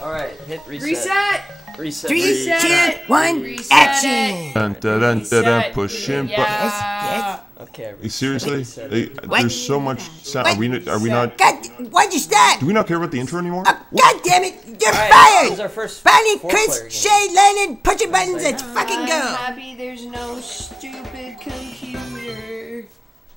Alright, hit reset. Reset. Reset. Three, Reset two, one, Reset action! Dun, dun, dun, dun, dun, Reset. pushing Yeah. buttons. Yes, Okay. You seriously? Reset. Hey, What? there's so much sound. Are we, are we not? God, why'd you stop? Do we not care about the intro anymore? Oh, God damn it, you're Alright, this is our fired! first Finally, Chris, game. Shae, Lennon, pushing buttons, let's ah, fucking go! I'm happy there's no stupid computer.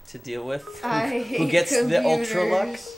to deal with. Who, I who gets the computers. Ultra Lux?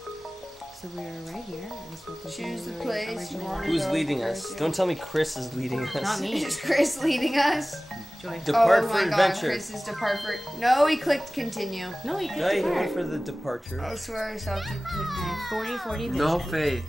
So we are right here. and this will continue Choose the place you originally want. were. Who's leading us? yeah. Don't tell me Chris is leading us. Not me. Is Chris leading us? Joy. Depart oh for my adventure. god, Chris is depart for. No, he clicked continue. No, you could No, you do went for the departure. I swear I saw continue. I have 40, 40 No faith.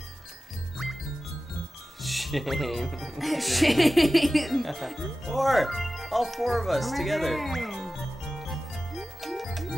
Shame. Shame. four. All four of us Oh together. God.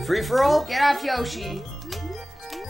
Free for all? Get off Yoshi.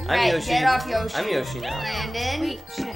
I'm Right, Yoshi. get off Yoshi. I'm Yoshi now. Landon. Wait, shit.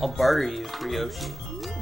I'll barter you for Yoshi.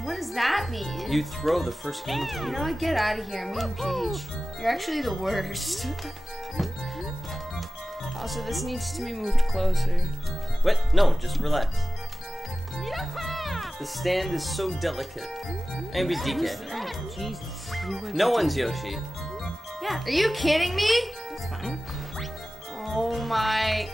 What does that mean? You throw the first game to You me. know what? Get out of here. Me and Peach. You're actually the worst. also, this needs to be moved closer. What? No, just relax. The stand is so delicate. I'm gonna be DK. Oh, Jesus. No one's Yoshi. Yeah. Are you kidding me? That's fine. Oh my.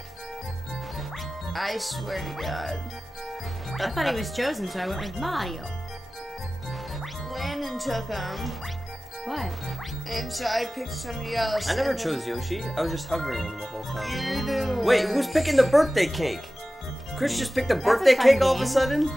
I swear to God. I thought he was chosen, so I went with Mario. Landon took him, What? and so I picked somebody else. I never chose Yoshi. I was just hovering him the whole time. You're Wait, who's picking the birthday cake? Chris just picked a a birthday fun cake all of a sudden?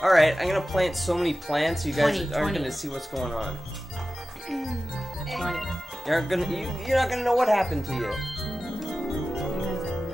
Alright, I'm gonna plant so many plants you guys 20, aren't 20. gonna see what's going on. Funny. You aren't gonna you, you're not gonna know what happened to you.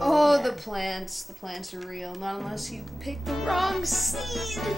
Oh, the plants. The plants are real. Not unless you pick the wrong seed.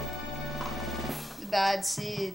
The bad seed.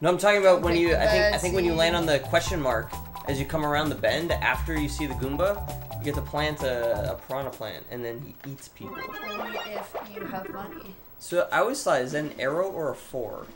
No, I'm talking about when you I think I think when you land on the question mark as you come around the bend after you see the Goomba, you get to plant a, a piranha plant and then he eats people. Only if you have money. So I always thought is that an arrow or a four?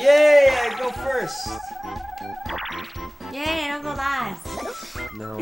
Yay! I go first. Yay, I don't go last. No.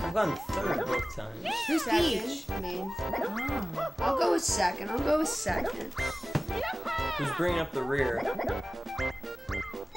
I've gone third both times. Who's Peach? Second. I mean, Oh. I'll go with second. I'll go with second. Who's bringing up the rear?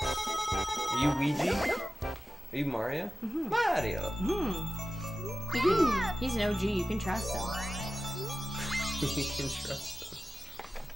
Are you Ouija? Are you Mario? Mm-hmm. Mario. Mm-hmm. He's an OG, you can trust him. you can trust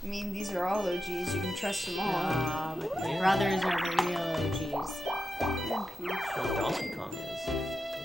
I mean, these are all OGs. You can trust them all. Aw, but my Yeah. brothers are the real OGs. And Peach. him. What Donkey Kong is.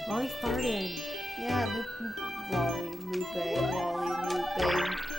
Oh, he farted. Yeah, Lu- Wally, Lupe, Wally, Lupe.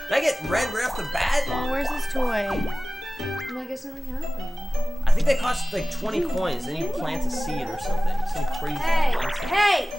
Did I get red right off the bat? Oh, where's his toy? Oh, I guess something happened. I think they cost like 20 coins, then you plant a seed or something. Some crazy Hey, nonsense. hey!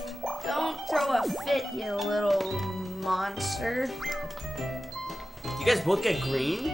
Don't throw a fit, you little monster. You guys both get green?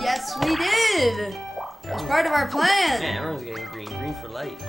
Yes, we did. It's part of our Yeah, plan. everyone's getting green. Green for light.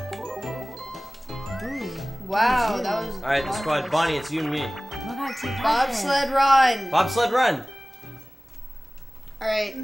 Hmm. Wow, that was. Alright, the squad. Bonnie, it's you and me. Look how two Bobsled run. Bobsled run! Alright, we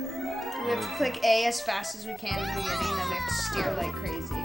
have to click A as fast as we can in the beginning, then we have to steer like crazy.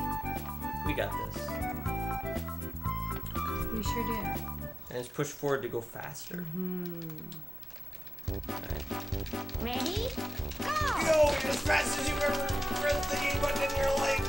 We got this. We sure do. And just push forward to go faster. Mm-hmm. Ready? Go as fast as you've ever pressed the A button in your life.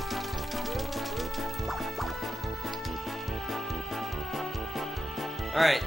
Alright.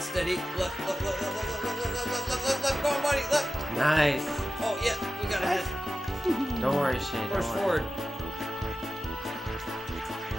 Steady. Left, left, left, left, left, left, left, left, left, left, left. Go on, buddy. Left. Nice. Oh, yeah. We got it. Don't worry, Shane. Push Don't worry. forward.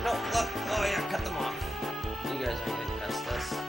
No, left. Oh, yeah. Cut them off. You guys aren't getting past us.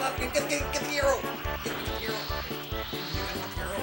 Left, left. Get, get, get, get the arrow. Get the arrow. You guys want the arrow.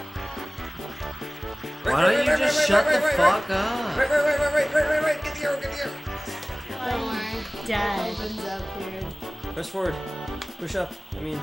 Right, Why don't you right, just right, shut right, the right, right, fuck Right, up? right, right, right, right, right, right, right. Get the arrow, get the arrow. Dead. Opens up here. Push forward. Push up. I mean,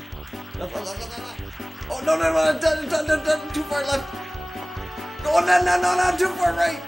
left, left, left, left, left. Oh, no, no, no. Done, done, done, done. Too far left. Oh, no, no, no, no. Too far right.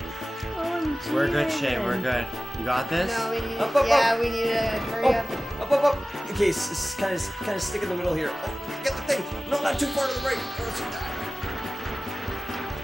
We're good, Shane. We're good. You got this? No, we need. Up, up, yeah, up. we need to hurry Oh, up. up, up, up. Okay, s- s- kind of, kind of stick in the middle here. Oh, get the thing. No, not too far to the right. Or else you die.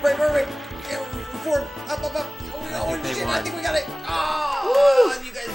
Right, right, right. Yeah, forward. Up, up, up. Oh, think they shit. I think we got it. Oh, you guys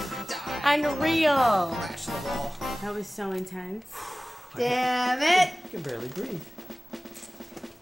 Unreal. Crash the wall. That was so intense. Damn it! You can barely breathe.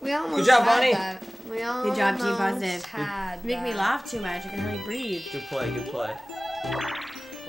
We almost job, had Bonnie. that. We almost job, Team Positive. Had You make me laugh too much. I can hardly breathe. Good play, good play.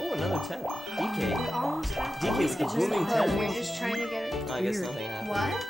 Oh, another 10. We DK. almost had DK with the booming Oh, 10. We're just trying to get it. I guess nothing happened. What?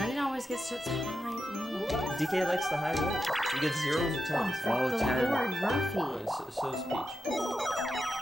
I didn't always get such high. Ooh. DK likes the high rolls. You get zeros or Oh, tens. fuck Oh, the 10. Lord Murphy. Oh, so, so is Peach.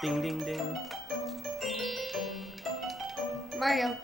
Ding, ding, ding. Mario.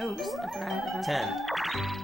Oops, I forgot about 10. that.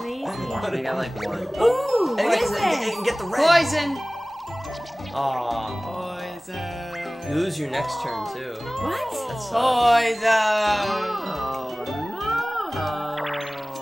Amazing. I got like one. Ooh, And what get, is the- this? get the red. Poison. Aw. Poison. You lose your next turn, too. What? That. Poison. Oh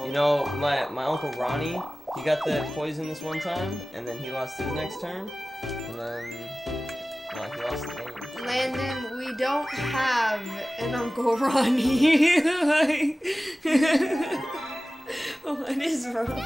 no. You know, my, my uncle Ronnie, he got the poison this one time, and then he lost his next turn, and then, no, he lost the game. Landon, we don't have an Uncle Ronnie. like, what is wrong?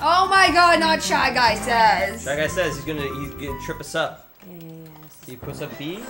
Oh my god, not Shy Guy says. Shy Guy says he's gonna, he's gonna trip us up. Yeah, yeah, yeah. He puts up B, you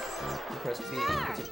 press B. He puts up...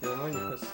The other one, you press B.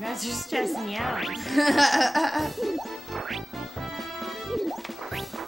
You guys are stressing me out.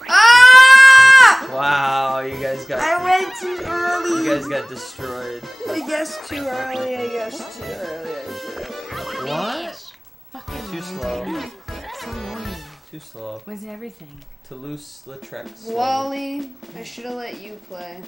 ah! Wow, you guys got, I went too early. you guys got destroyed. I guess too early. I guess too early. I should- What? Fucking Too slow. So annoying. Too slow. Was everything? Toulouse Lautrec. Wally, I should have let you play.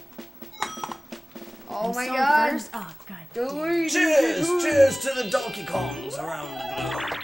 Oh I'm my so god. First? Oh god. Don't damn. worry. Cheers! Cheers to the Donkey Kongs around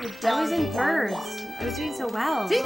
the globe. I was in first. I was doing so well. See?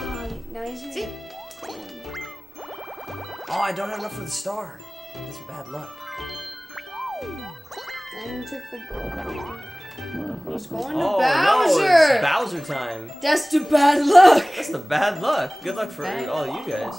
Now he's See? Oh, I don't have enough for the star. That's bad luck. And he took the. gold. He's going to Oh Bowser. no, it's Bowser time. That's the bad luck. That's the bad luck. Good luck for Bad all you guys.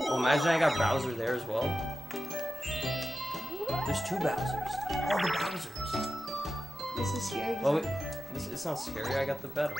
Well, imagine I got Bowser there as well. There's two Bowsers. All the Bowsers. This is scary. Well, wait, this, it's not scary. I got the better.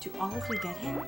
Do all of you get him?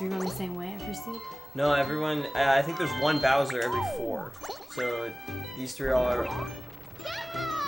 You're going the same way, I perceive? No, everyone. Uh, I think there's one Bowser every four. So these three all are.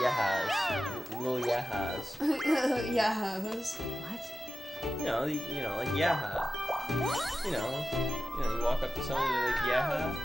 Yahas. Little Yahas. yeah. it was- What? You know, you know, like Yaha. You know, you know, you walk up to someone, you're like Yaha.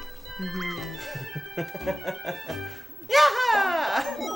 Mm-hmm. Yaha!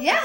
Yeah.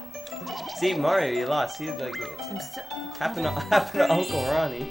See, Mario, you lost. He's like I'm still. happened to, happened to Uncle Ronnie.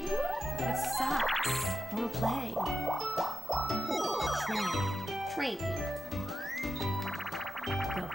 That sucks. I want to play. Train.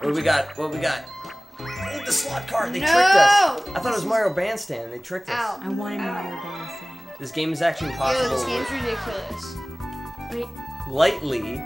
What do we got? What we got? Oh, the slot card. They No! tricked us. I thought it was Mario Bandstand. They tricked us. Ow. I wanted Mario Bandstand. This game is actually Yo, impossible. this game's ridiculous. Wait, lightly,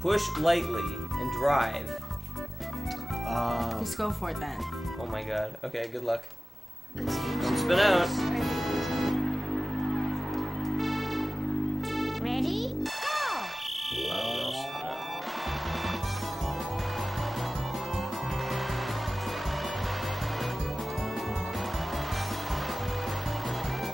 push lightly, and drive. Oh. just go for it then. Oh my god. Okay, good luck. Don't spin out.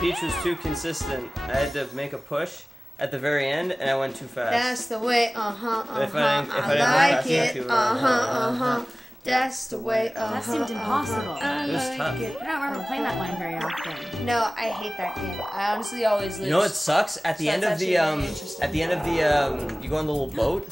Peach was too consistent. I had to make a push at the very end, and I went too fast. That's the way. Uh huh. Uh If huh. I didn't- if I I, like fast enough, it. Uh huh. Uh huh. That's the way. Uh huh. That seemed impossible. I It was like tough. I don't remember playing that line very often. No, I hate that game. I honestly always lose. You know what sucks? At the So end of the um, at the end of the um, you go on the little boat.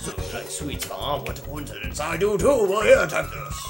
So like sweet song, what a coincidence! I do too. Well, here, take this.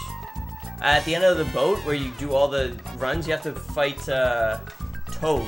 At the end of the boat, where you do all the runs, you have to fight uh, Toad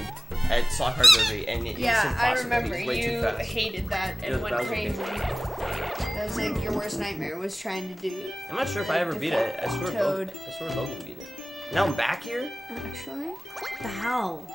at Slot Car Derby, and it, it's Yeah, I remember He's way too you fast. hated that and went crazy. King. That was like your worst nightmare was trying to do. I'm not sure if I ever beat it. I swear, Toad. Logan, I swear Logan beat it. Now I'm back here. Actually, What the hell?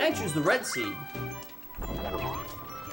I choose the red seed.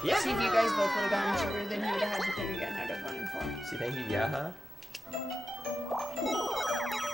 Yeah. see if you guys both would have gotten sugar, then you would have had to pick again out of one and four. See, thank you, Yaha.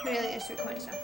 Really, it's three coins now.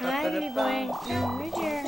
Hi, boy. I'm Richard.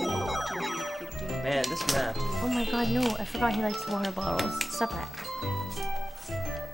Man, this map. Oh my god, no. I forgot he likes water bottles. Stop that.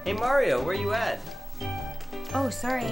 Hey Mario, where you at? Oh, sorry.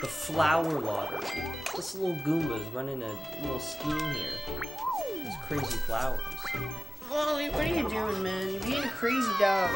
The flower lottery. This little Goomba is running a little scheme here. These crazy flowers. Wally, what are you doing, man? You're being a crazy dog.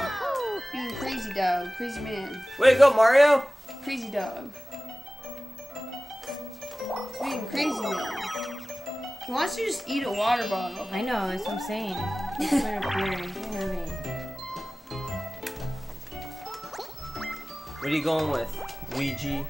Being a crazy dog, crazy man, Way to go, Mario! crazy dog. Being a crazy man. He wants to just eat a water bottle. I know, that's what I'm saying. He's sort of weird. Irving. What are you going with, Ouija?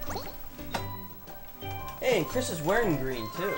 Hey, and Chris is wearing green too.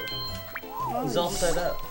He's all set up.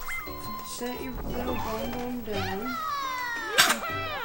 Set your little bum bum down.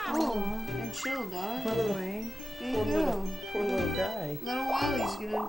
Oh, and chill, dog. Poor boy. There you go. Poor little guy. Little Wally's gonna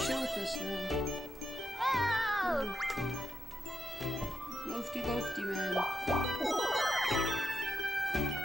chill with us now. Hmm. Lofty lofty, man.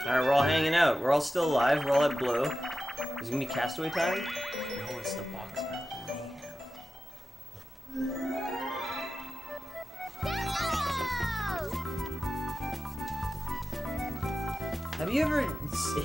Alright, we're all hanging out. We're all still alive. We're all at blue. Is it gonna be castaway time? No, it's the box mountain mayhem. Have you ever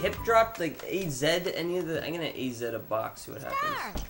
hip dropped like AZ any of the? I'm gonna AZ a box. See what happens.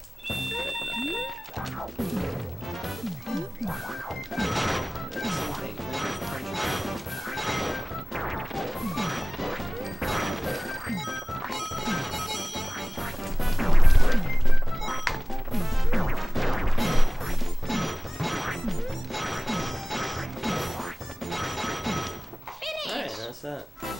Something.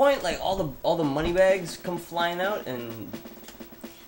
Point, like all the all the money bags come flying out, and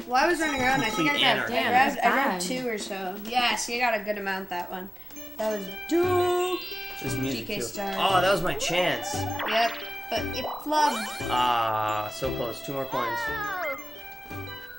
Well, I was running around. I think I got, anarchy. I Damn, grabbed, I grabbed two or so. Yeah, see, I got a good amount that one. That was dope. just music. GK too. Star. Oh, that was my chance. Yep, but it flubbed. Ah, so close. Two more coins.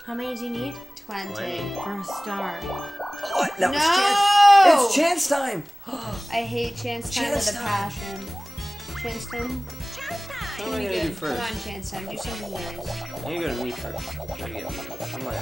How many do you need? 20. Twenty. For a star. Oh, that No! It's chance time. I hate chance time Chance with a time. passion. Chance time? What am I gonna do first? Come on, chance time. Do something nice. I'm gonna go to me first. Gotta get me. Come on.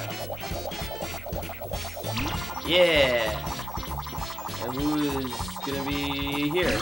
Yeah. And who is gonna be here?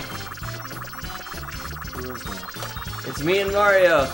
It's me and Mario.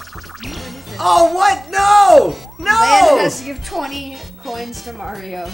Oh what? No! Landon No! has to give 20 coins to Mario.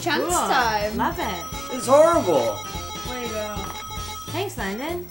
Chance Cool. time. Love it. It's horrible. Way to go. Thanks, Landon.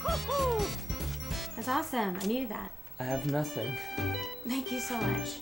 That's awesome. I needed that. I have nothing. Thank you so much.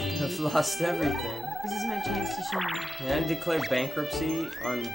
I've lost everything. This is my chance to shine. And I declare bankruptcy on.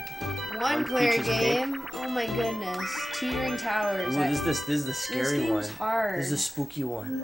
One On player game. Oh my goodness. Teetering Towers. Ooh, I- this is this, this is the this scary game's one. hard. This is the spooky one.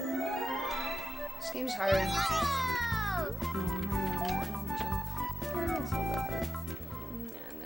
This game's hard.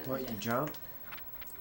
What, you jump?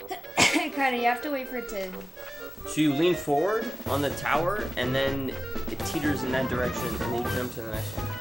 kind of, you have to wait for it to. So you lean forward on the tower, and then it teeters in that direction, and then you jump to the next one.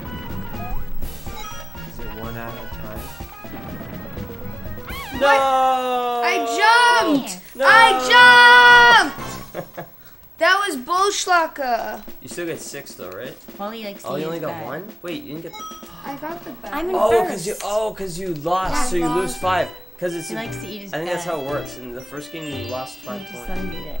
Was Bullschlaka. You still get six though, right? Wally likes Oh, you only got that. one. Wait, you didn't get. The... I got the bag. I'm in Oh, first. cause you. Oh, cause you lost, Yeah, so you I lose five. Cause it's. He likes to eat his I think that's how it works. In the first game, you lost You five just points. let him eat it.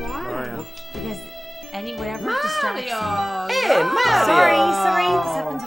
Why? Mario. Because any whatever distracts him. Hey, Mario! Sorry, sorry. This happens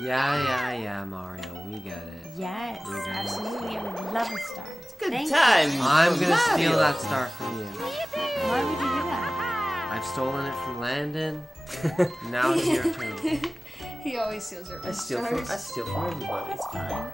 Yeah, yeah, yeah, Mario. We get it. Yes. You're gonna Absolutely. I would love a star. It's Good Thank time. You. I'm gonna Mario. steal that star from you. Why would you do that? I I've stolen it from Landon. Now it's your turn. He always steals it I from steal from I stars. steal from everybody. That's fine.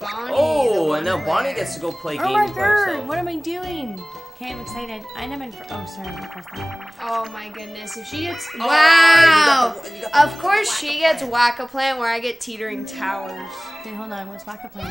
Bonnie, Oh, and now Bonnie gets to go play Oh my games by god! herself. What am I doing? Okay, I'm excited. I never. Oh, sorry. I that. Oh my goodness! If she gets Oh, wow, got the- got of course she gets whack a plant where I get teetering towers. Okay, hold on. What's back up plan?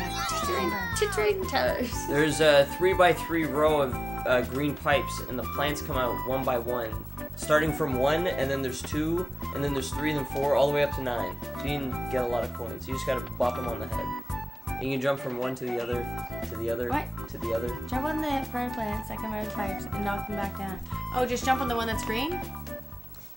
Teetering towers. There's a three by three row of uh, green pipes, and the plants come out one by one, starting from one, and then there's two, and then there's three, and then four, all the way up to nine. So you can get a lot of coins. You just gotta bop them on the head. You can jump from one to the other, to the other, What? to the other. Jump on the first plant, second one of the pipes, and knock them back down. Oh, just jump on the one that's green?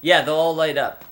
Yeah, they'll all light up.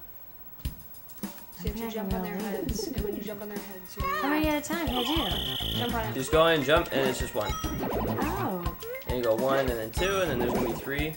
So you have to jump on their heads, and when you jump on their heads, you How many at a time can I do? jump on it. Just go in, jump, and it's just one. Oh. And you go one, and then two, and then there's gonna be three.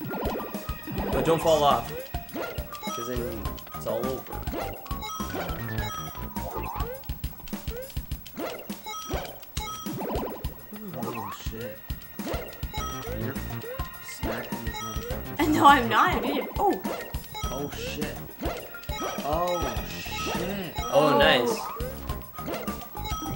But don't fall off, because then it's all over. No, I'm not. I'm doing it. Oh. Oh shit. Oh shit. Oh, nice.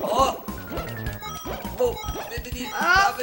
Oh! Oh! Ah.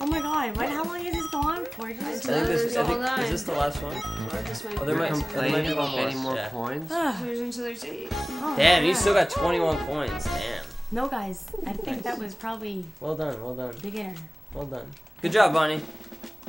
Oh my god. What? How long does this go on for? I think this, I think, is this the last one? Or just my Oh, there might- complaining there might be getting more, more yeah. coins? Ugh. There's until there's eight. Oh, Damn, you still got 21 coins. Damn. No, guys. I think that was probably Well done, well done, beginner. well done. Good job, Bonnie.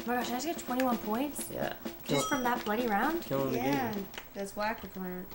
Oh my gosh, I just get 21 points Yeah. just from that bloody round? Killing the Yeah, game. that's whack a plant.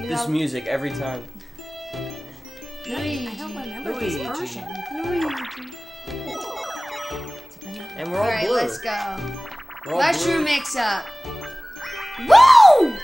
You This have music every time. I don't remember this Luigi. version. Luigi. It's been that- And we're all Alright, blue. let's go. We're all Mushroom blue. mix up. Woo!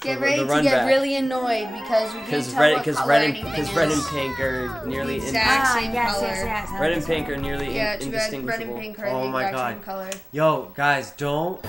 Get The- ready to get back. really annoyed because we can't Because tell red, what because color red, and anything because red and pink are nearly Exact Ah, same yes, color. yes, yes. red and pink are nearly Yeah, in, too bad red and indistinguishable. pink are Oh the my exact God. same color. Yo, guys, don't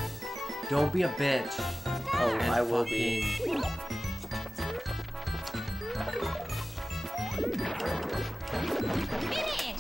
don't be a bitch. Oh, and I will be. fucking-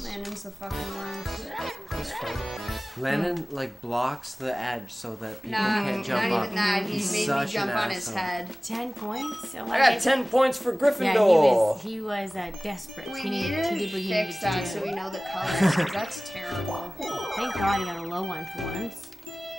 Landon's the fucking worst. That's fun. Lennon like blocks the edge so that people Nah, can't jump not jump even up. that. He's made me jump on his head. 10 points? So I got 10 points for Gryffindor. Yeah, he was, he was uh, desperate. We he, need needed, to did what he fix needed that to so we know the colors, 'cause that's terrible. Thank God he got a low one for once.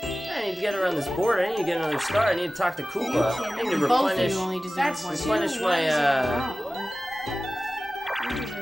I need to get around this board. I need to get another star. I need to talk to Koopa. I need to Both of replenish. you only deserve That's one. replenish my, ones in a uh, row. You deserve-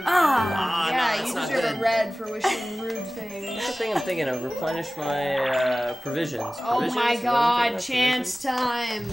Ah! Ah, no, yeah, that's you not deserve good. a red for wishing rude things. That's the thing I'm thinking of. Replenish my uh, provisions. Oh Provisions? my Is that what I'm god, thinking of? chance time.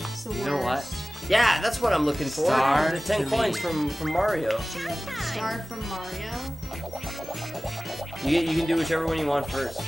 It's the You know what? Yeah, that's what I'm looking for. Star the 10 coins me. from, from Mario. Star from Mario. You, get, you can do whichever one you want first.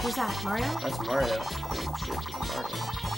Who's that? Mario? That's Mario. Oh, shit, Mario.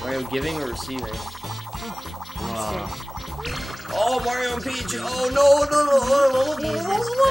Mario giving or receiving? Wow. Oh, Mario and Peach! Oh no, no, no!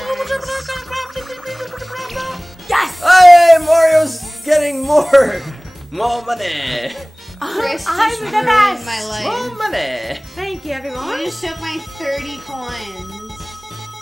Yes! Hey, Mario's getting more, more money, um, Chris I'm the ruined best! my life. more money. Thank you, You everyone. just took my 30 coins.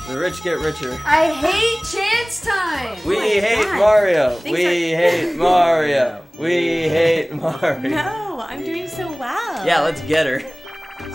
The rich get richer. I hate chance time. We oh my hate God. Mario. Things we are- hate Mario. We hate Mario. No, I'm doing so well. Yeah, let's get her.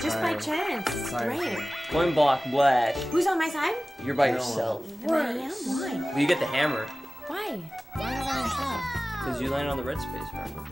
Just by chance. Sorry. great. Coin block black. Who's on my side? You're by No. yourself. Then I am. Why? Well, you get the hammer Why? Why am I by myself? because you land on the red space. Remember?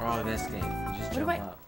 Oh, this game. You just What do jump I- up.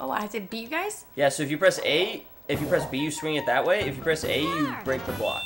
Oh, I have to beat you guys? Yeah. So if you press A, if you press B, you swing it that way. If you press A, you break the block.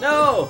No.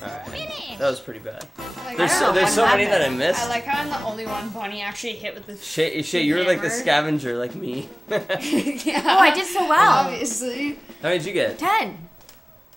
Alright. That was pretty bad. Like, There's I so there's so many that I missed. I like how I'm the only one Bonnie actually hit with the Shit, shit, you were like the scavenger, like me. Yeah. Oh, I did so well. Obviously. How many did you get? 10.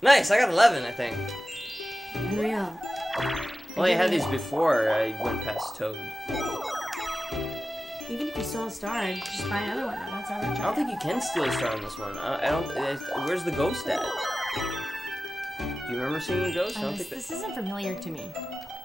Nice, I got 11, I think. Unreal. Well, I had these before I went past Toad. Even if you stole a star, I just buy another one. That's how I don't think you can steal a star on this one. I, I don't. I- Where's the ghost at? Do you remember seeing a ghost? I Oh, don't this, think that. this isn't familiar to me.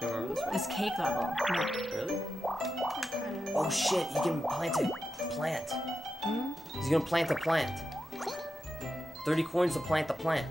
You remember this one? This cake level. No. Really? Oh shit! He can plant a plant. Hmm? He's gonna plant a plant. Thirty coins to plant the plant.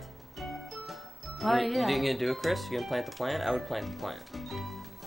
Why would you, do you that? didn't gonna do it, Chris? You gonna plant the plant? I would plant the plant.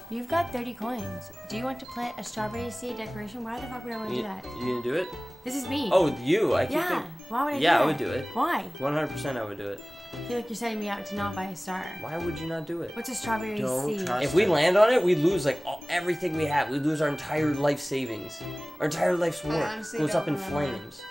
You've got 30 coins. Do you want to plant a strawberry seed decoration? Why the fuck would I want to do that? you gonna do it? This is me. Oh, you! I keep yeah. thinking. Why would I do it? Yeah, I would do it. Why? 100% I would do it. I feel like you're setting me out to not buy a star. Why would you not do it? What's a strawberry Don't seed? trust- If we land on it, we lose like all, everything we have. We lose our entire life savings. Our entire life's work goes don't up in flames.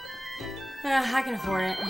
Uh, I can afford it.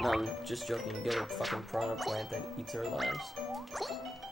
No, I'm just joking. You get a fucking piranha plant that eats our lives.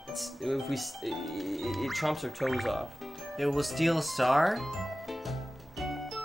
It's, if we, it, it, it chomps our toes off. It will steal a star.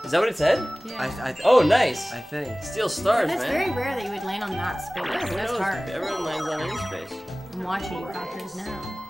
Is that what it said? Yeah. I, I, Oh, nice. I think. Steal stars, That's man. very rare that you would land on that space. Yeah, That's knows? hard. Everyone lands on any space. I'm watching you fuckers now.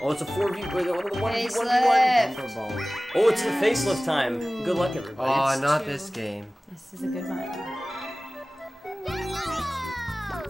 Oh, it's a 4v, wait, what are the 1v1v1? Facelift. Number balls. Oh, it's the facelift time. Good luck, everybody. Oh, It's- not two. this game. This is a good one.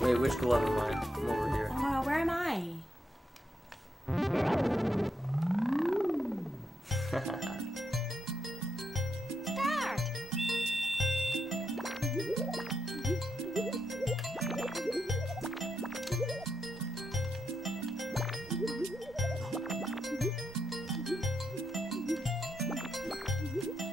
Wait, which glove am I? I'm over here. Oh my where am I?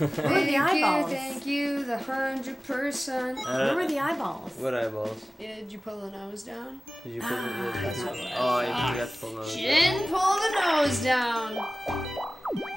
eyeballs? Where were the Thank you, eyeballs? thank you, the hundred percent. Uh, Where were the eyeballs? What eyeballs? Yeah, did you pull the nose down? Did you put the ah, That's not what I Oh, you thought. forgot to pull those. She didn't pull the nose down.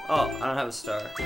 Oh, I don't have a star.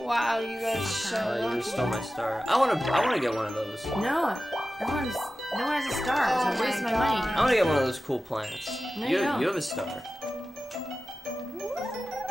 Wow, you guys are so you lucky. just stole my star. I wanna, I wanna get one of those. No. Everyone's, no one has a star, Oh so my I'm wasting my God. I wanna get one of those cool plants. No, you, you don't. you have a star.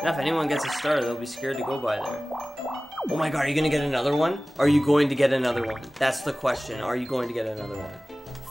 Now, if anyone gets a star, they'll be scared to go by there. Oh my god, are you gonna get another one? Are you going to get another one? That's the question. Are you going to get another one?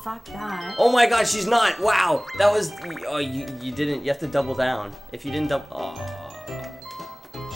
Fuck that. Oh my god, she's not! Wow! That was. Oh, you, you didn't. You have to double down. If you didn't double. Oh.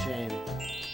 Shame.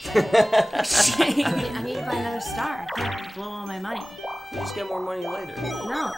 I need to buy another star. I can't blow all my money. You just get more money later. No.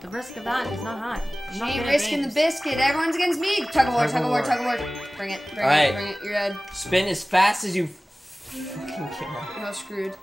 The risk of that is not high. I'm She ain't risking the biscuit. Everyone's against me. Tug of war, Tug tug of of war, war. tug of war. Bring it, bring All right. it, bring it. You're dead. Spin as fast as you fucking can. You're all screwed.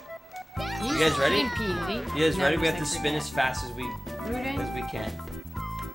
You guys ready? Spin P, You guys No, ready? We have to spin as fast as we Rooting? as we can.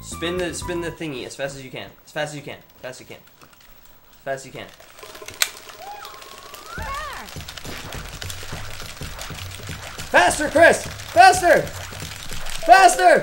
Spin the spin the thingy as fast as you can. As fast as you can. As fast as you can. As fast as you can. Faster, Chris! Faster! Faster!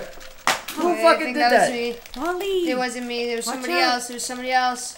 Who Okay, I fucking did that? that? Was me. Wally! It wasn't me. There was Watch somebody out. else. There was somebody else.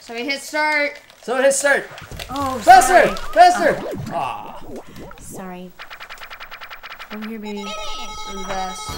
So we hit start. Someone hit start. Oh, Faster! sorry. Faster! Ah. Sorry. Over here, baby. I'm the best.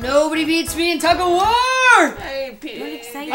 Nobody beats me in tug of war. Hey, P- Not excited.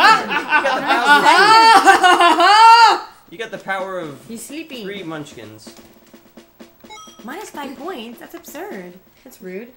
You got the power of He's sleeping. three munchkins. Minus five points? That's absurd. That's rude.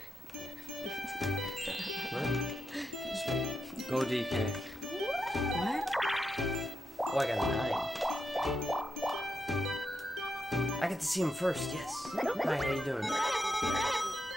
Go DK. What? Oh, I got a nine. I get to see him first, yes. Hi, how you doing?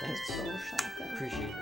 Thanks. Appreciate it.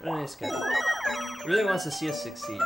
What a nice guy. Really wants to see us succeed.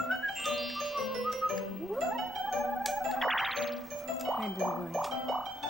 Hi, little boy.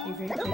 You're very pretty.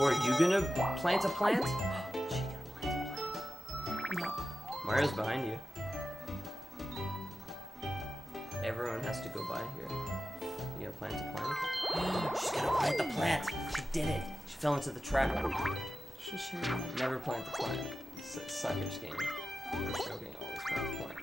Or are you gonna plant a plant? Mario's behind you. Everyone has to go by here. You gotta plant a plant. She's gonna plant the plant. She did it. She fell into the trap. She sure did. Never plant the plant. It's a sucker's game. We're joking, always plant the plant.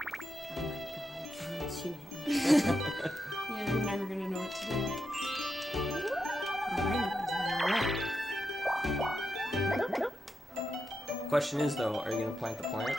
Oh my god. I'm gonna. Yeah, I'm never gonna know what to do. All I know is I'm gonna win. Question is though, are you gonna plant the plant?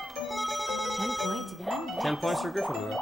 Ten points again? Ten points for Gryffindor.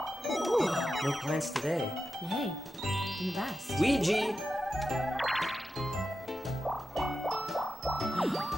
No plants today. Yay. I'm the best. Ouija!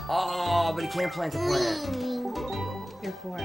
Oh, but he can't plant a plant. You're poor.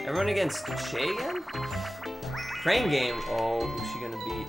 Everyone against Shae again? Crane game. Oh, who's she gonna beat?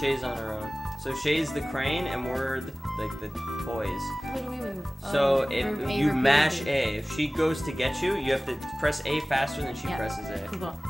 Shae's on her own. So Shae's the crane, and we're the, like the toys. Wait, wait, wait, wait. So Oh, if re- you mash repeat. A, if she goes to get you, you have to press A faster than she Yeah. presses A. Cool, cool.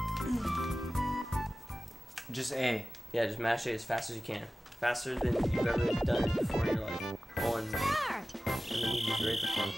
Just A. Yeah, just mash A as fast as you can. Faster than you've ever done it before in your life. Oh, and, and then you just rate the phone.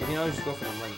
You can always just go for the money.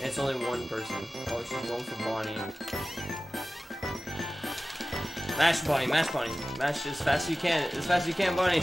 And it's only one person. Oh, she's going for Bonnie. Mash Bonnie, mash Bonnie. Mash as fast as you can. As fast as you can, Bonnie.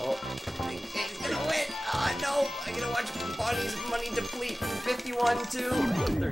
oh. He's gonna win. Oh no! I gotta watch Bonnie's money deplete from 51 to 34.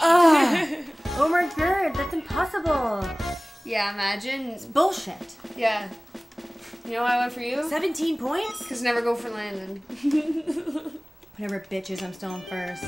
Ah. Oh my god, that's impossible. Yeah, imagine. Bullshit. Yeah. You know why I went for you? 17 points? Because never go for Landon. Whatever, bitches, I'm still in first.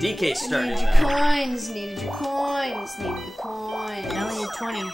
DK started Needed your that. coins, needed your coins, needed the coins. I only need 20.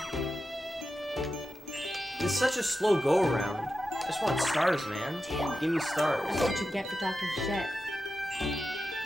It's such a slow go around. I just want stars, man. Give me stars. That's what you get for talking shit.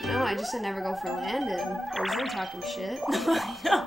No, I just said never go for Landon. There's no talking shit. I know.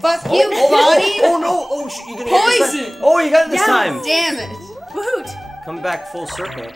Fuck s- you, oh, Bonnie! oh, oh no! Oh, sh- you gonna get this time. Oh, you got it this Yes! time. Damn it! Woot! Come back full circle.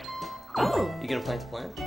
Oh! You gonna plant the plant?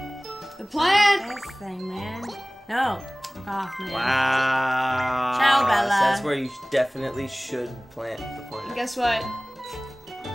The plant! This thing, man. No. Fuck off, man. Wow. Ciao, Bella. That's where you definitely should plant the plant. Guess what?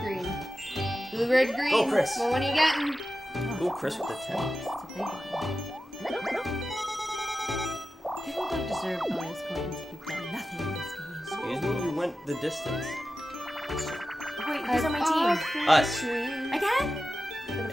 Green. Blue, red, oh, green. Go, Chris. Well, what are you getting? Ooh, Chris with the 10. It's a big one. People don't deserve bonus points if you've done nothing in this game. Excuse me, you went the distance. Oh, wait, who's on my team? Us. Again?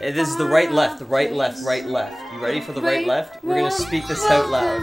It is the right, left, the right, left, right, left. You ready for the right, left? We're gonna speak this out loud.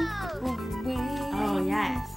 Oh, yes.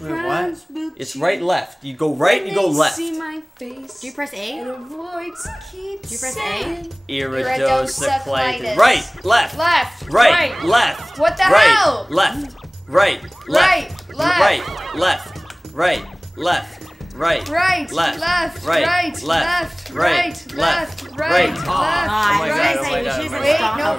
Wait, what? It's right, left. You go right, you go left. See my face. Do you press A? And a voice Do you press A? saying, Iridocyclitis. Iridocyclitis. Right, left, Left. right, left. What the right, hell? Left, right, left, Right, left. right, left, right, left, right, Right, left, left, right, right, left, right, left, right, right, left, right, left, right. right, Oh, left. Ah, Oh my I was God, gonna oh say, my we God, should oh my have Wait, stopped. no,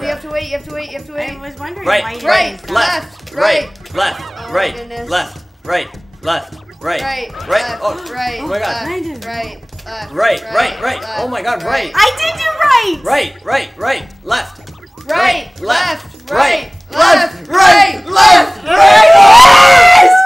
you have to wait, you have to wait, you have to wait. I was wondering Right, why you right, guys- left, Left, right, right. left, Oh my right, goodness. left, right, left, right, Right, right, left, oh, right, oh my God. left, Landon. right, left, right, right, right, left, oh my God, right, I did do right! right, right, right, left, right, left, right, left, right, right, left, right, right, left,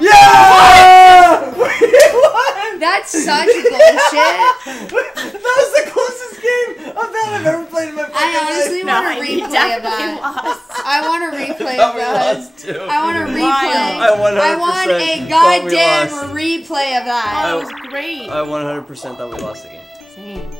right, Yeah! We won! That's such bullshit. That was the closest game of that I've ever played in my fucking I honestly life. want a you replay of that. lost. I want a replay Thought of we that. lost too. I want a replay. I 100% I want a goddamn replay of Oh, that. was great. I 100% thought we lost the game. Same.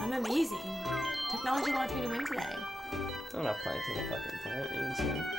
I'm amazing. Technology wants me to win today. I'm not playing to the fucking plant. You insane? Fucker.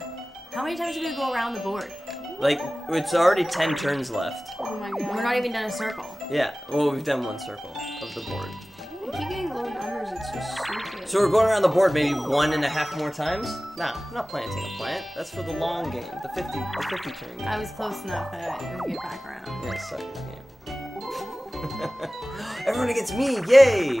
How many times are we gonna go around the board? Like, it's already 10 turns left. Oh my god. We're not even done a circle. Yeah, well, we've done one circle of the board. I keep getting low numbers. It's so stupid. So we're going around the board maybe one and a half more times? Nah, I'm not planting a plant. That's for the long game, the 50, the 50 turn game. I was close enough that I would get back around. Yeah, suck this game. Everyone against me, yay!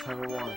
Tug of war.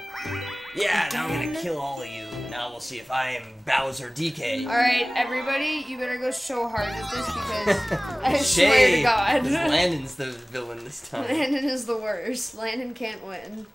Yeah, now I'm gonna kill all of you. Now we'll see if I am Bowser DK. All right, everybody, you better go so hard with this because I swear to God, Landon's the villain this time. Landon is the worst. Landon can't win.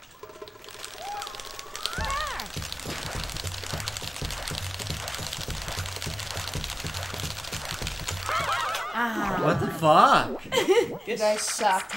Ah. What the fuck? You guys suck.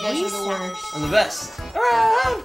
Tough. You guys are the worst. I'm the best. Around.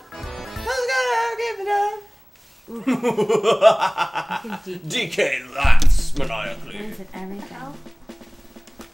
Fucking DK laughs maniacally. Is it everything?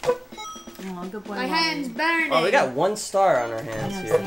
Oh, good boy. My hand's burning. Oh, we got one star on our hands here.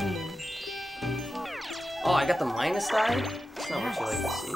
Oh, I got the minus die? That's not what you like to see.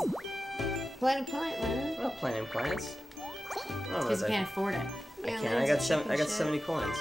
Plant a plant, man. I'm not planting plants. Oh, Because you I, can't afford it. I Yeah, can't. I got seven. I got seventy coins.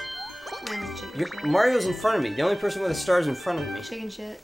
You're. Mario's in front of me. The only person with a star is in front of me. Chicken shit.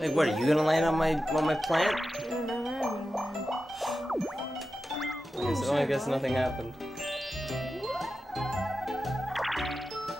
Hey, what are you gonna land on my on my plant? I don't know where I'm gonna I guess, oh, I guess nothing happened.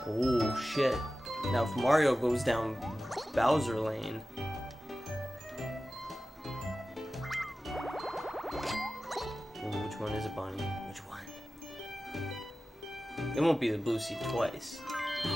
Oh shit! Now if Mario goes down Bowser Lane. Ooh, which one is it, Bonnie? Which one? It won't be the blue seed twice.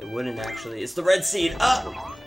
It wouldn't actually. It's the red seed. Ah!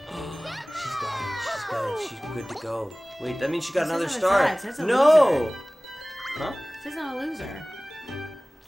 She's got it. She's got it. She's good to go. Wait, that means she got says another star. it says a no. loser. Huh? This isn't a loser.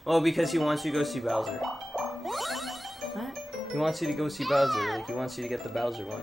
Oh, because he wants you to go see Bowser. What? He wants you to go see Bowser. Like he wants you to get the Bowser one.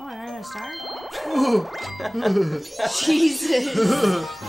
Oh, I got another star? Jesus.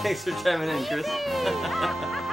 Thanks for chiming in, Chris.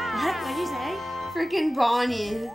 Freaking Bonnie.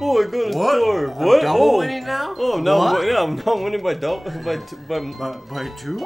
Oh, I got a What? star. I'm What? double oh. winning now? Oh no! What? Yeah, I'm not winning by double. By, t- by By, by two?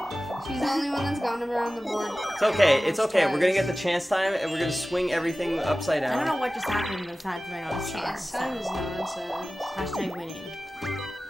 She's the only one that's gone around the board. It's okay. It's okay. We're gonna get the chance time, and we're gonna swing everything upside down. I don't know what just happened besides my own star. Chance time is nonsense. Hashtag winning.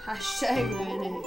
Hashtag winning.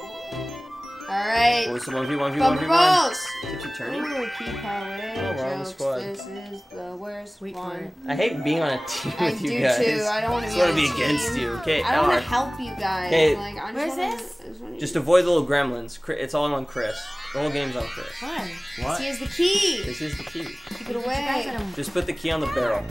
Alright. What's the one v one v one Bumper v one? balls! Tipsy Tourney. Ooh, keep away. Oh, we're on the squad. This is the worst Wait one. I hate being on a team I with you do too. I don't want to be on want to a be against you. Okay, I don't want to help you guys. Okay. Like, I just Where's this? Just wanna Just avoid the little gremlins. It's all on Chris. The whole game's on Chris. What? What? He has the key. This is the key. Keep it away. Just put the key on the barrel.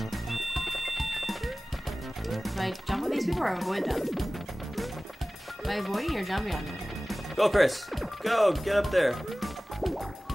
Do I jump on these people or avoid them? Am I avoiding or jumping on them? Go, Chris. Go. Get up there.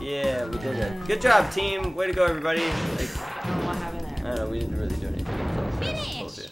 Yeah, we did it. Good job, team. Way to go, everybody. Like, I don't know what happened there. I don't know. We didn't really do anything. Finish.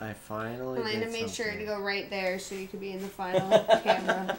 I finally Elena made sure to go right there so you could be in the final camera.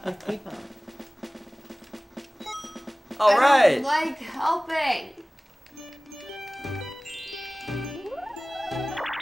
All right. Like helping.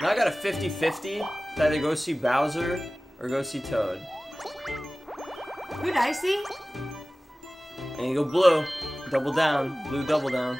Now I got a 50-50 to either go see Bowser or go see Toad. Who did I see? And you go blue. Double down. Blue double down.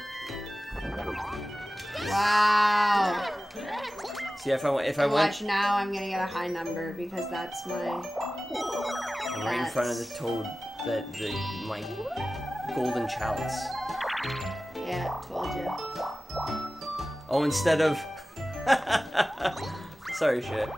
Wow. See if I if I went Watch now, I'm gonna get a high number because that's my. I'm right in front of the Toad that the my golden chalice. Yeah, told you. Oh, instead of Sorry, shit.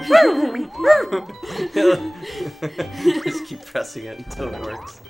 Just keep pressing it until it works.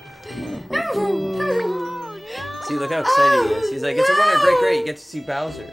See, look how excited he is. He's like, it's a winner, great, great. You get to see Bowser.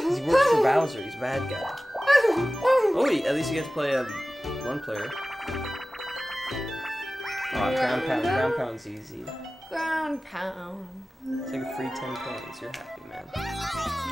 he works for Bowser. He's a bad guy. Oh, at least you get to play a one player. Aw, Ground Pound. Ground Pound's easy. Ground pound. It's like a free 10 coins. You're happy, man.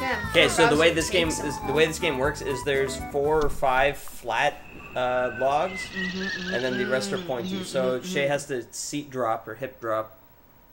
Yeah, Okay, so the way this game is the way this game works is there's four or five flat uh, logs, mm-hmm, and then the rest are mm-hmm, pointy. Mm-hmm, so Shae has to seat drop or hip drop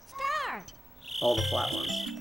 Start. all the flat ones.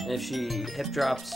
And if she hip drops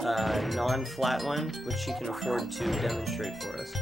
a non-flat one, which she can afford to demonstrate for us,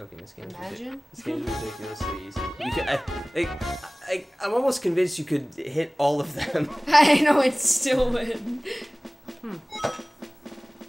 Joking. This game's ridiculous. Imagine. This game's ridiculously easy. You can, I, like, I, I'm almost convinced you could hit all of them. I know it's still win. Hmm.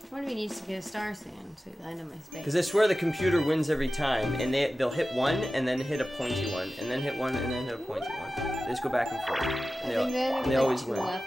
What do we need to get a star soon to land on my space? Because I swear the computer wins every time, and they they'll hit one and then hit a pointy one, and then hit one and then hit a pointy one. They just go back and forth. I And they, al- they always win. left.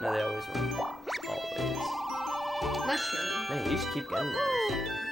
No, they always win. Always. Mushroom. Man, you just keep getting those.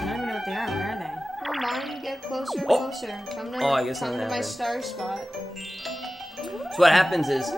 I don't even know what they are. Where are they? Come on, Bonnie, get closer and Oh. closer. Come down. Oh, I guess come nothing to my star spot. So what happens is,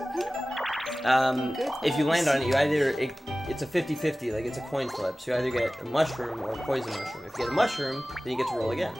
um, if you land on it, you either it, it's a 50-50, like it's a coin flip. So you either get a mushroom or a poison mushroom. If you get a mushroom, then you get to roll again.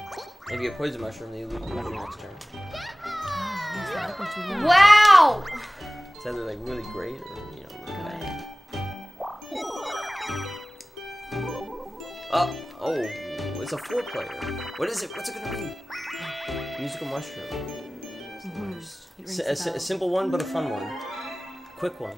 If you get poison mushroom, then you lose, lose your next turn. That's not what you. Wow! It's either like really great or you know really Got bad. Oh, oh, it's a four player. What is it? What's it gonna be? Musical mushroom. It rings a, a s- a simple one, but a fun one. Quick one.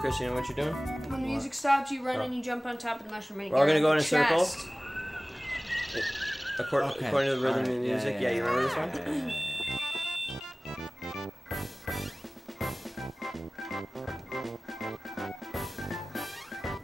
Chris, you know what you're doing? When the music stops, you run and you jump on top of the mushroom. And We're all gonna go in a the circle? chest. According, Okay. according to the rhythm Alright, of the music, yeah, you remember this one?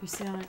yeah, yeah,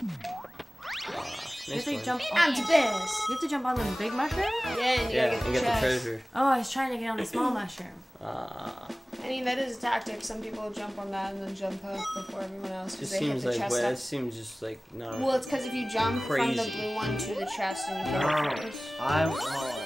You sit on it. You have to jump. I'm the best. You have to jump on the big mushroom. Yeah, and you Yeah, gotta get you the get the treasure. Oh, I was trying to get on the small mushroom. Ah, I mean, that is a tactic. Some people jump on that and then jump up before everyone else because just they hit seems the like chest well, up. it seems just like not. Well, it's because if you jump from the blue one to the chest and you hit No. it. I'm. Oh.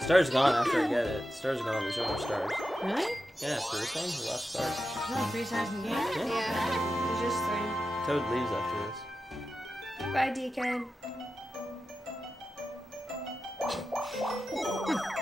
Star's gone after I get it. Star's gone. There's no more stars. Really? Yeah, so this one, the last star. There's only three stars in the game. Yeah. Yeah, it's just three. Toad leaves after this. Bye, DK.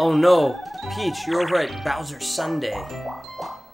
Oh no, Peach, you're over at Bowser Sunday.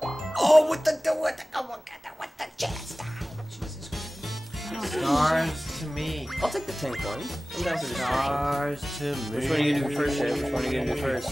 Oh, what the with the oh, with the, with the chest. Jesus Christ. Stars to me. I'll take the ten coins. I'm down for the ten. Stars to me. Which one are you gonna do first, Shae? Which one are you gonna do first?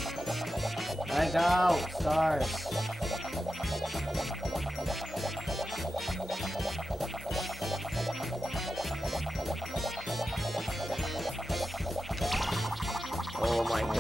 I go. Stars.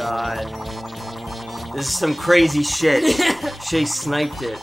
God. This is some crazy shit. Shae sniped it.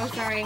Oh, sorry.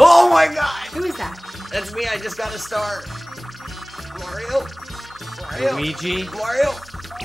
Oh my god! Who is that? That's me, I just got a star. Mario? Mario? Luigi. Mario?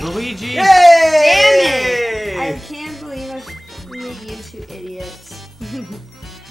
Luigi. Yay! I can't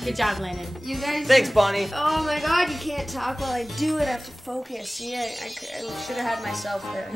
Good job, Landon. You guys. Thanks, Bonnie. Oh my god, you can't talk while I do it. I have to focus. See, I, I, should have had myself there.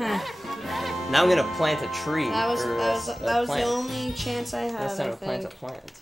Now I'm gonna plant a tree. That was that was a that was the only chance I had. Next time I to plant a plant.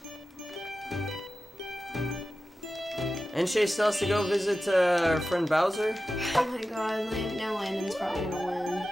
And Shae still has to go visit uh, our friend Bowser. Oh my god, Land- now Landon's probably gonna win.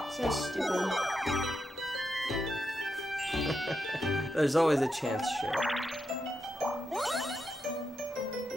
so stupid. There's always a chance, Shae.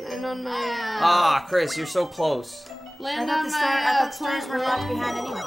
And on my uh, Ah, Chris, you're so close. Land thought on the my star. I uh, thought the stars plant, were left behind anyways.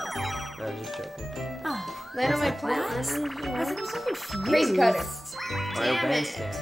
No, I'm just joking. Oh, land on my plant. I was like, I'm so confused. Crazy cutter. Mario Damn it. Bandstand.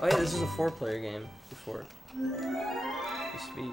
Oh yeah, this is a four-player game before. For speed.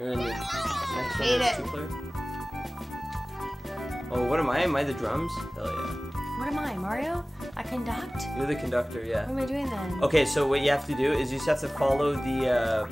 Or in the next one, Hate it's two-player. Oh, what am I? Am I the drums? Hell yeah. What am I, Mario? I conduct? You're the conductor, yeah. What am I doing then? Okay, so what you have to do is you just have to follow the uh,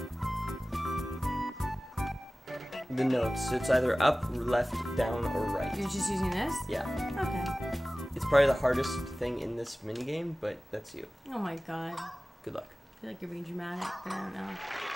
the notes. It's either up, left, down, or right. You're just using this? Yeah, Okay. it's probably the hardest thing in this mini game, but that's you. Oh my god. Good luck. I feel like you're being dramatic, but I don't know.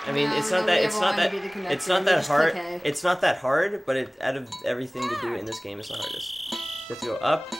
I mean, No, it's not that it's not that be the conductor, it's not that hard. It's not that hard, but it out of everything to do in this game is the hardest. You have to go up,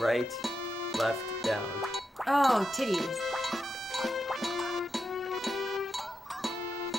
right, left, down. Oh, titties.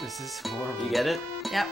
This is horrible. You get it? Yep.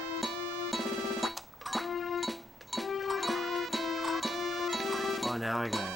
Oh, now I got it.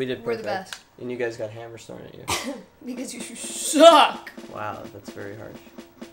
we did We're the best. And you guys got hammers thrown at you. because you suck. Wow, that's very harsh.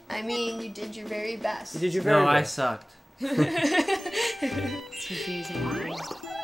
I mean, you did your very best. You did your very No, I sucked. it's confusing.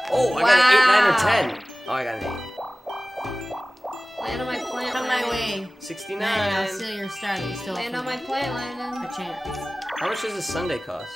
Oh, I got an 8, 9, or 10. Oh, I got an 8. Land on my plant. On my wing. 69. I'll steal your star you still Land on my plant, Landon. A chance. How much does a sundae cost?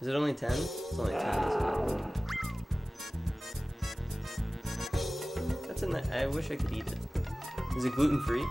Is it only 10? It's only 10, something that I wish I could eat it. Is it gluten free?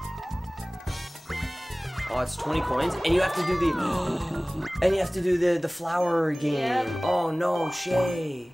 Oh, it's 20 coins, and you have to do the, and you have to do the the flower game. Yep. Oh no, Shae.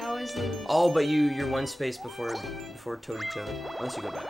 I always lose. Oh, but you you're one space before before Toad Toad. Unless you go back,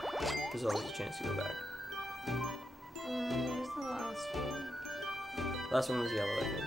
there's always a chance to go back. Um, where's the last one? Last one was yellow, I think.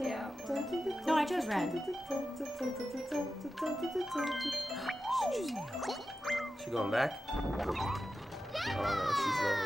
Yeah. No, I chose red. She going back? Oh no, she's lower.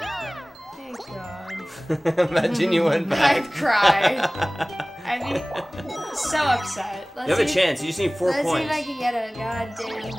Thank God. Imagine you went back. I'd cry. I'd be so upset. Let's You have a see- chance. You just need 4 Let's see if I can get a goddamn.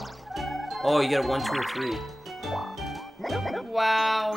Oh, you get a 1, 2, or 3. Wow.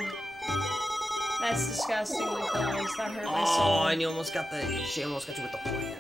That's disgustingly close. That hurt my soul. Oh, and you almost got the. She almost got you with the plant.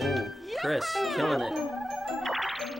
Oh, Chris, killing it.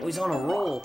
Oh, he's on a roll.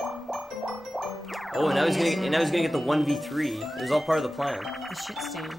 Oh, and now he's gonna, and now he's gonna get the one v three. It was all part of the plan. The shit stain.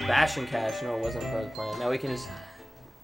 Bash and cash. No, it wasn't part of the plan. Now we can just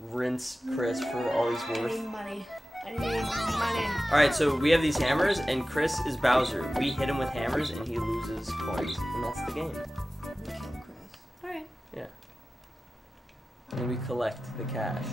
rinse Chris for all he's I worth. money. I need money. Alright, so we have these hammers, and Chris is Bowser. We hit him with hammers, and he loses coins. And that's the game. Alright. Yeah. And we collect the cash.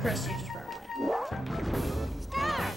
Chris, you just run away. Start.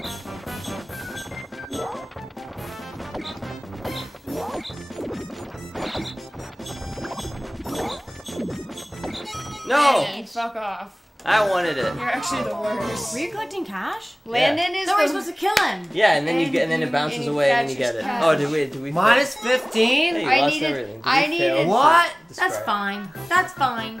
No! Landon, fuck off. I wanted it. You're actually the worst. Were you collecting cash? Landon is So we're the supposed to kill him. Yeah, and then you And get, and then it bounces and away, and then you get it. his Oh, cash. did we? Did we? Minus Hey, 15? I lost needed- everything. Did I we needed- What? That's fine. That's fine.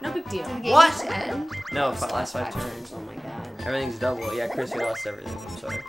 No big deal. Did the game What? just end? No, last five turns. Oh my god. Everything's double. Yeah, Chris, you lost everything. I'm sorry.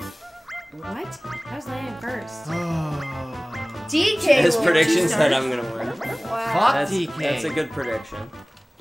What? I was landing first. Oh. DK His prediction said I'm gonna win. Wow. Fuck That's, DK. that's a good prediction.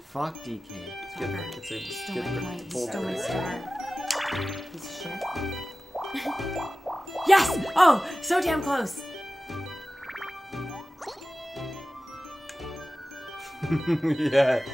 Fuck DK. It's good. It's a Stole good my bold prediction. Piece of shit. yes! Oh, so damn close. yes.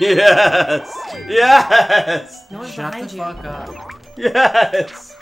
Yes. Yes. No one's Shut behind the you. fuck up. Yes.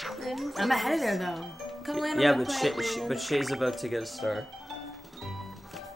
I'm ahead of there though. Come land Yeah, but Shae, plant, but Shae's about to get a star.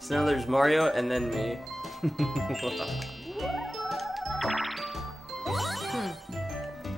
So now there's Mario and then me.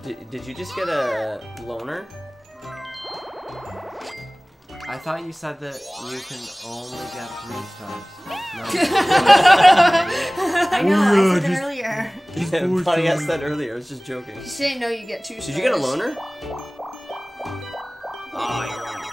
did, did you just get a loner? I thought you said that you can only get three stars. No. I know, I said it earlier. Yeah, Bonnie asked that earlier. I was just joking. You say no, you get two Did you get a loner? Oh, you're wrong.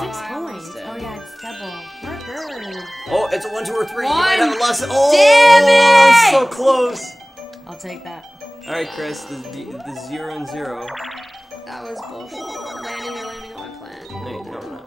Six I coins. Oh yeah, it's double. We're. Oh, it's a one, two, or three. You might have a loss. Oh, Damn it! so close. I'll take that. All right, Chris, the, the, the zero and zero. That was bullshit. Landing, you're landing on my plant. No, you- no, no.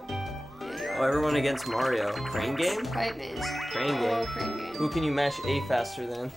Yeah, Oh, everyone against Mario. Crane game? Fight maze. Crane Oh, game. crane game. Who can you mash A faster than?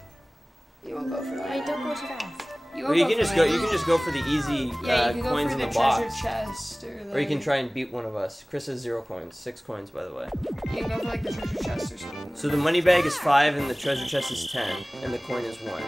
You won't go for Wait, Landon. don't go too fast. You Well, you can just go. You can just go for the easy Yeah, uh, you can go coins for in the, the, treasure box, chest, or, or you can try and beat one of us. Chris has zero coins, six coins by the way. You can go for like the treasure chest or something. So the money bag is five, and the treasure chest is ten, and the coin is one.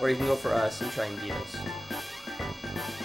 Or you can go for us and try and beat us.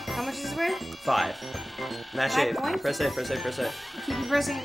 How much is it worth? Five. Mash A. Press A. Press A. Press A. keep pressing.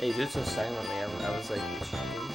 Hey, it so silently. I, I was like, cheating.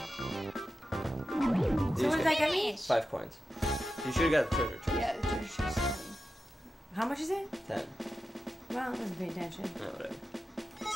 So You what does that get me? Five coins. You should have got the treasure chest. Yeah, the treasure chest. How much is it? Ten. Well, I wasn't paying attention. No, whatever.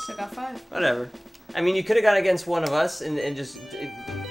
Still got five. Whatever. I mean, you could have got against one of us and, and just,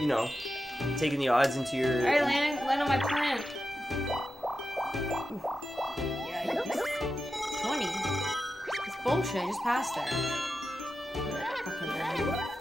you know, taking the odds into your. Alright, land, land on my plant. Yeah, 20. It's bullshit. I just passed there.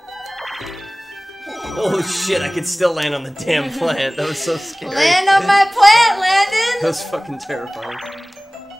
Oh shit! I could still land on the damn plant. That was so scary. Land on my plant, Landon! That was fucking terrifying.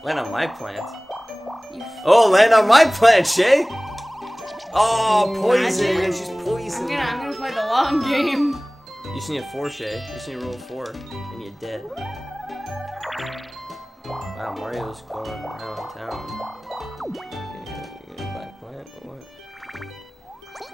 Land on my plant. Oh, land on my plant, Shae. Oh, poison. Imagine. She's I'm poison. gonna, I'm gonna play the long game. You just need a four, Shae. You just need to roll four, and you're dead. Wow, Mario's going around town. Gonna, gonna buy a plant or what?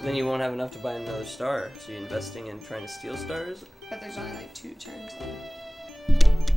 Then you won't have enough to buy another star. So you're investing in trying to steal stars. But there's only like two turns left.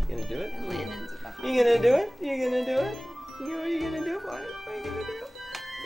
You gonna do it? And Landon's behind. You gonna do it? You gonna do it? You know what you gonna do, buddy? What are you gonna do?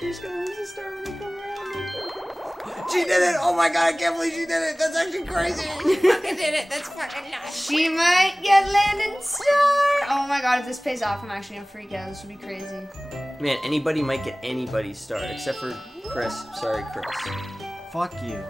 You're just gonna lose a star when you come around. She did it! Oh my god, I can't believe she did it! That's actually crazy! fucking did it. That's fucking nuts. She might get Landon star. Oh my god, if this pays off, I'm actually gonna freak out. This would be crazy. Man, anybody might get anybody's star, except for Chris. Sorry, Chris. Fuck you.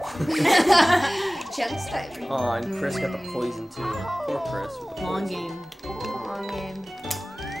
Chance time. Oh, and Chris got the poison too. Poor Chris with the Long game. Long game.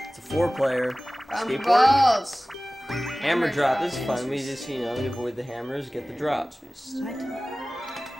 It's a four-player From skateboard. balls. Hammer drop. This is fun. We just you know avoid the hammers, get the drops. What?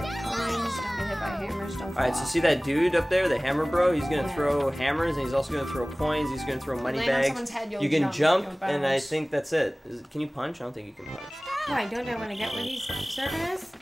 Get coins. Don't get hit by hammers. Don't. All right, so see that dude up there, the hammer bro? He's gonna Yeah. throw hammers and he's also gonna throw coins. He's gonna throw money bags. head, you'll can jump, jump, and I think that's it. Is, can you punch? I don't think you can punch. Why don't I want to get what he's serving us?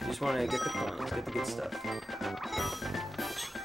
You just want to get the coins, get the good stuff.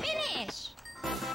Finish.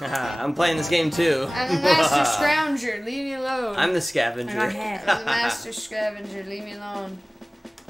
I'm playing this game too. I'm the master scrounger. Leave me alone. I'm the scavenger. I'm the master scavenger. Leave me alone.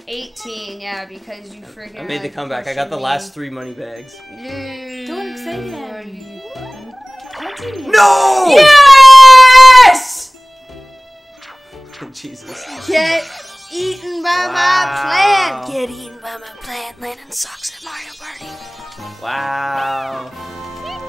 18, yeah, because you freaking. I made the comeback. I got the last me. three money bags. You- Don't say that. are you- I'm punching you. No! Yes! Jesus. Get eaten by Wow. my plant. Get eaten by my plant. Landon sucks at Mario Party. Wow.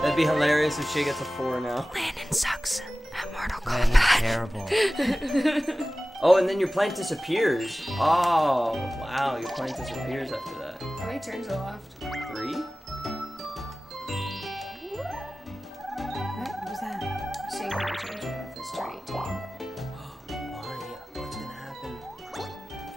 That'd be hilarious if she gets a four now. Landon sucks at Mortal That is terrible. Oh, and then your plant disappears. Oh, wow. Your plant disappears after that. How many turns are left? Three?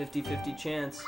50 50 chance.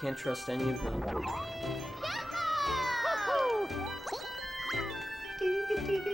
Can't trust any of them.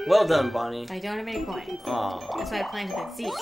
Well done, Bonnie. I don't have any coins. Aw. That's why I planted that seed.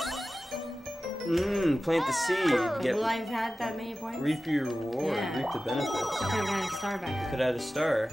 Mmm, plant the seed. Get will I have had that many points? reap your reward. Yeah. Reap the benefits. I could have gotten a star back. Could add a star.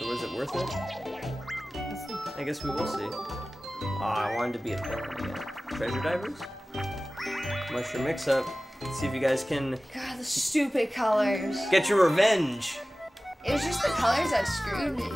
So was it worth it? Let's see. I guess we will see. Ah, I wanted to be a villain again. Treasure divers? Mushroom mix up. See if you guys can God, the stupid colors. get your revenge. It was just the colors that screwed me.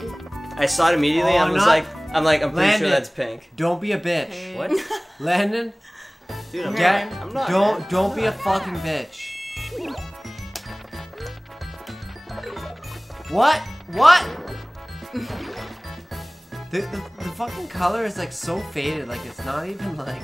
I saw it immediately. Oh, I was not- like, I'm like, I'm pretty sure that's pink. Don't be a bitch. What? Landon, Dude, I'm get. not. I'm not. don't man. don't be a fucking bitch. What? What? The, the, the fucking color is like so faded, like it's not even like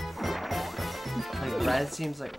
like red seems like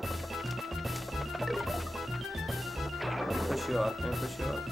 Push you off. Can I push you off?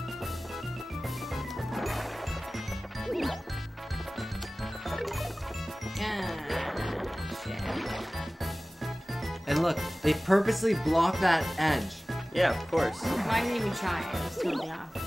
Ah, shit. and look, they purposely block that edge. Yeah, of course. Well, I didn't even try. it? I was totally off.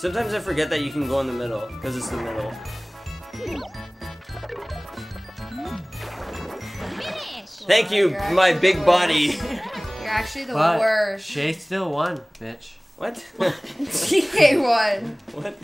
Sometimes I forget that you can go in the middle because it's the middle. Finish. Thank you, You're my big the body. You're actually the But worst. Shae still won, bitch. What? DK won. what?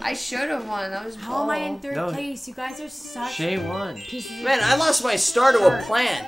I should have won. That was How am I in third No. place? You guys are such Shae won. pieces of Man, I lost my star to a plant.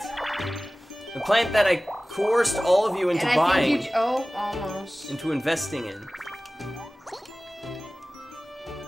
The plant that I coerced all of you into And I buying, think you. Oh, almost. into investing in.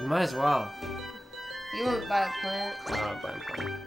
You might as well. You won't buy a plant. I don't buy a plant.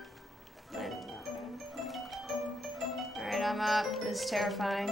Alright, I'm up. This is terrifying.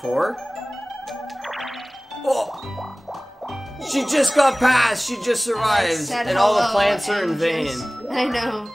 Four? Oh! She just got past! She just I survived! said And all the plants are in vain. just- I know.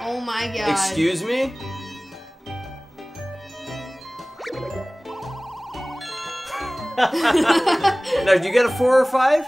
Oh my god. Excuse me? now, did you get a four or five?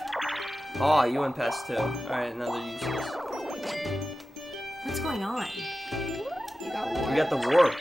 Oh, you went past two. Alright, now they're useless. What's going on? You got one. We got the warp.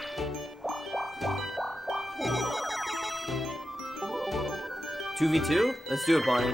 Two v two? Let's do it, Bonnie.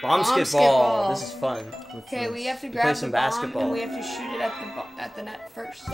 Bomb, Bomb skip, skip ball. ball. This is fun. Okay, we have to play grab some the bomb basketball. and we have to shoot it at the at the net first. So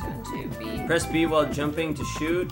turn to B. Press B while jumping to shoot.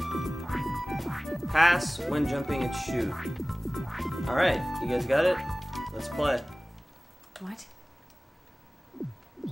Pass when jumping and shoot. Alright, you guys got it? Let's play. What?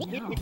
No.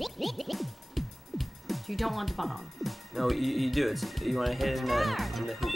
You don't want the bomb. No, you, you do. It's you want to hit in the in the hoop.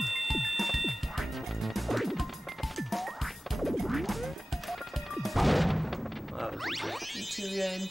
Wow, that was easy. Too good.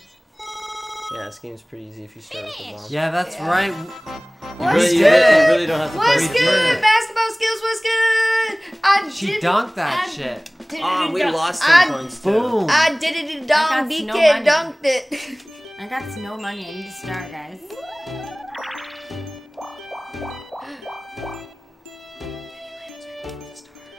Yeah, this game's pretty easy if you start with the bomb. Yeah, that's Yeah. right. You What's really, you really, it. you really don't have to What's play. Good? did. Basketball skills was good. I She did dunked that I shit. did Ah, we lost I, 10 points too. Boom. I did it, I dunk. got DK no dunked it. I got no money. I need to start, guys.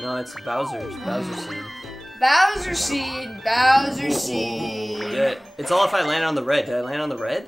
No, it's Bowser's. Bowser seed. Bowser seed. Bowser seed. Good. It's all if I land on the red. Did I land on the red?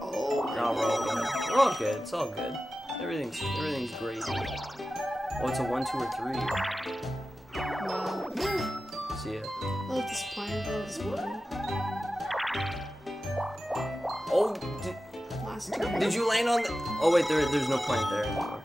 Oh No, we're all good. We're all good. It's all good. Everything's everything's great. Oh, it's a one, two, or three. Wow. See ya. A little disappointed. A little disappointed. Oh, did, Last did you land on the? Oh wait, there, there's no point there anymore.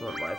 You went by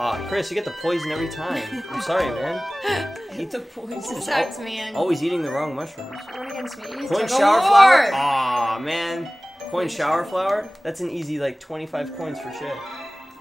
Aw, Chris, you get the poison every time. I'm sorry, man. Eat the poison. Sucks, man. Always eating the wrong mushrooms. Going against me. Coin Took shower war. flower? Aw, man. Coin shower flower? That's an easy, like, 25 coins for shit.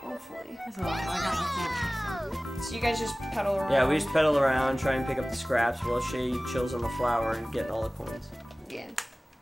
Hopefully. That's a lot. I got So you guys just pedal around. Yeah, we just pedal around, try and pick up the scraps while Shae chills on the flower and getting all the coins. Yeah.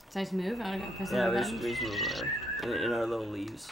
So I just move? I don't press Yeah, we just, button? we just move around in, in our little leaves.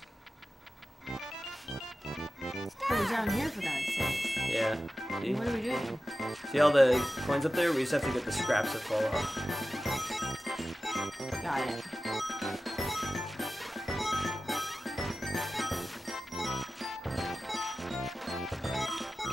Oh, we're down here for God's sake. Yeah. See? What are we doing? See all the coins up there? We just have to get the scraps that fall off. Got it.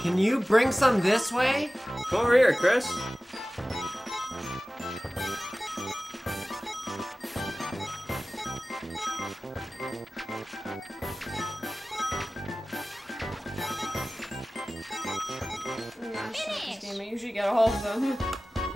Can you bring some this way? Come over here, Chris.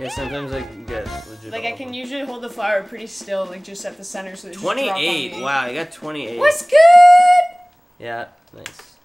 Yeah, sometimes I get legit. Like I can usually hold the flower pretty still, like just at the center, so they just drop on 28. Wow, you got 28. What's good? Yeah, nice.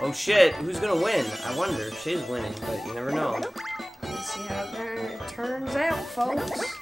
Oh shit, who's gonna win? I wonder. Shae's winning, but you never know. Let's see how it turns out, folks.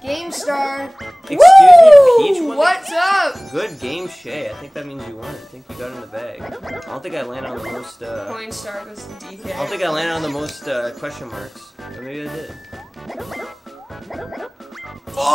Game star. Excuse me, Peach won the- What's up? Good game, Shae. I think that means you won. I think you got in the bag. I don't think I landed on the most, uh... Coin star goes to DK. I don't think I landed on the most, uh, question marks. Or maybe I did.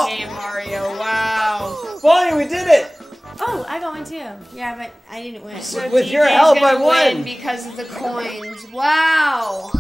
Hey Mario, wow. Bonnie, we did it! Oh, I got one too. Yeah, but I didn't win. So With your help, I won. win because of the coins. Wow.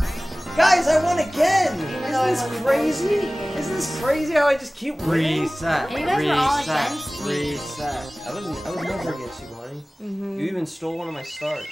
Guys, I won again! Even Isn't only this won crazy? Three. Crazy how I just keep winning? Reset. And you guys were all Reset. against me. Reset. I was, I was never against you, Bonnie. Mm-hmm. You even stole one of my stars.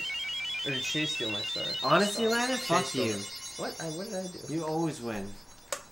Or did Shae steal my star? Honestly, Lana, fuck Shae you. What? I, what did I do? You always win.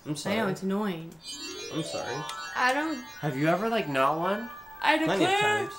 I'm sorry. I sorry. know, it's annoying. I'm sorry. I don't. Have you ever like not won? I Plenty of declare times.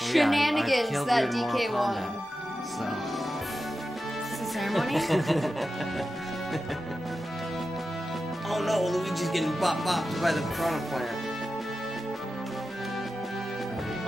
Well, yeah, I- I shenanigans killed that you in Mortal DK won. Kombat, Is this a ceremony? oh no, Luigi's getting bop bopped by the piranha plant.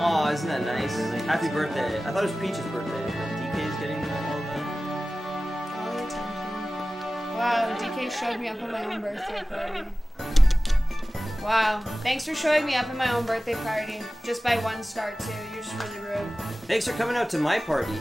Oh, isn't that nice? Happy birthday. I thought it was Peach's birthday, but DK's getting all the... All the attention. Wow, DK showed me up at my own birthday party. Wow, thanks for showing me up at my own birthday party. Just by one star too. You're just really rude. Thanks for coming out to my party.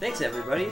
Thanks, everybody.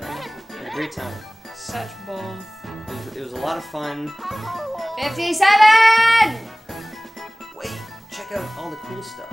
Had a great time. Such bull. It was, a lot of fun. 57! Wait, check out all the cool stuff.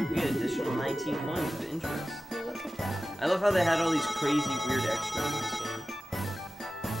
We get additional 19 coins of interest. Look at that. I love how they had all these crazy, weird extras in this game.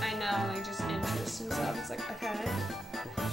I know, like just interest and stuff. It's like, okay.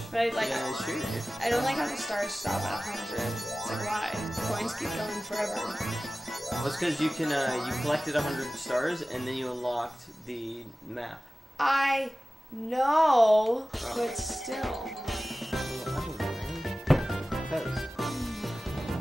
But I like, yeah, sure. I don't like how the stars stop at 100. It's like, why? Coins keep going forever. That's because you can uh, you collected hundred stars and then you unlocked the map. I know, oh. but still. Well,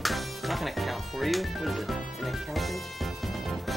it's not gonna count for you. What is it? An accountant?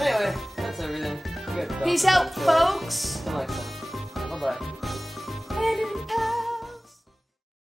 Anyway, that's everything. Good. Peace out, folks. Until next time. Bye bye.